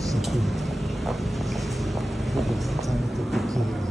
速ほぼ韓国系やな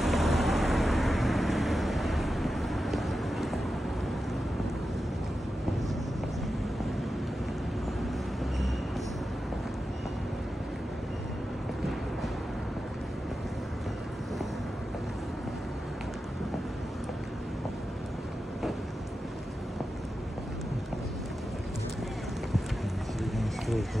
集団ストークやったなこ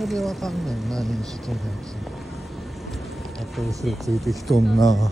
れでわかんねんな認識のやつ。後後ろついてきとんな。こ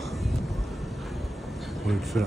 いつら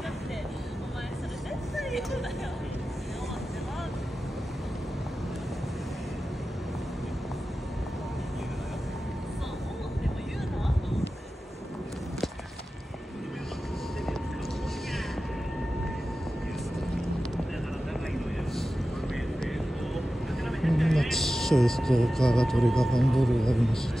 こんなちっしゃいストーカーが取り囲んどるやりました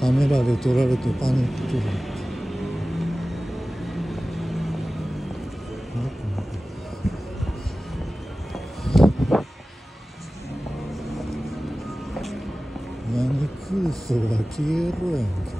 カメラで撮られてパニック何空想が消えろやんけ。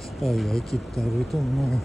スパイが生きって歩いとんな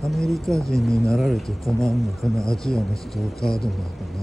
アメリカ人になられて困んのこのアジアのストーカーどもやかな、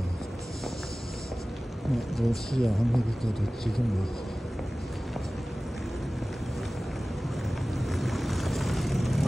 まあ、ロシアアメリカどっちでもいい。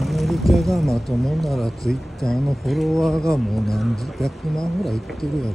アメリカがまともならツイッターのフォロワーがもう何百万ぐらいいってるやろ。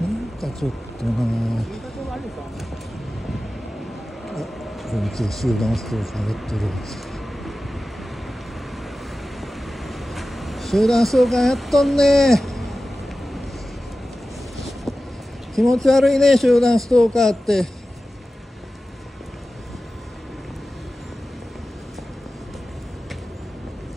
なんかちょっとな。あこいつ集団ストーカーやってる集団ストーカーやっとんね。気持ち悪いね集団ストーカーって。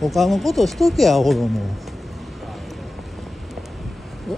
他のことしとけアホども。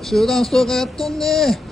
集団ストーカーやっとんね。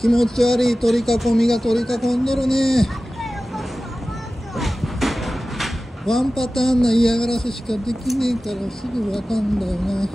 気持ち悪い取り囲みが取り囲んどるね。ワンパターンな嫌がらせしかできねえからすぐわかんだよな。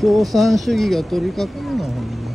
共産主義が取り囲むなほんま。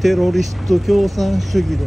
テロリスト共産主義ど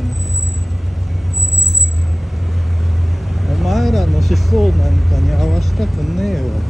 お前らの思想なんかに合わしたくねえよ。